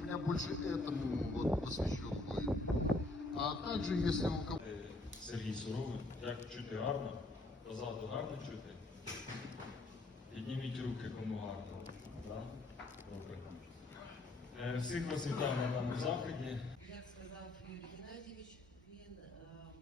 больше этому вот посвящен бой. А также, если у кого... Е, Сергій Суровий. Як чути гарно? Позаду гарно чути? Підніміть руки, кому гарно. Да? Добре. Е, Всіх вас вітаю на даному заході. Як сказав Юрій Геннадійович, він е,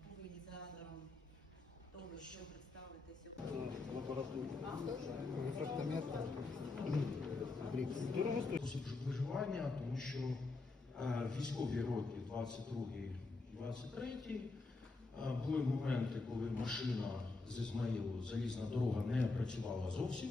був ініціатором того, що представити сьогодні. спосіб виживання, тому що е, військові роки 22-23 е, були моменти, коли машина з Ізмаїлу, залізна дорога не працювала зовсім.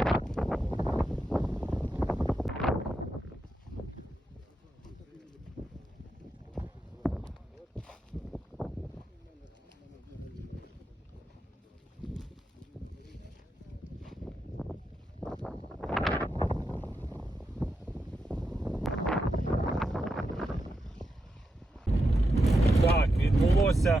Так, відбулося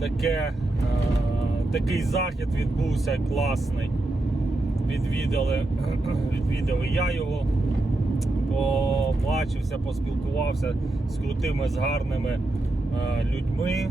таке, е, такий захід відбувся класний. Відвідали, відвідав я його, побачився, поспілкувався з крутими, з гарними е, людьми.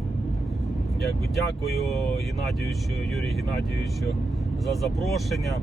Якби дякую Геннадійовичу, Юрію Геннадійовичу за запрошення.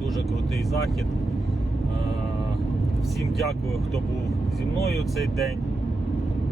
Дуже крутий захід. Е, Всім дякую, хто був зі мною цей день.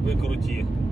Ви.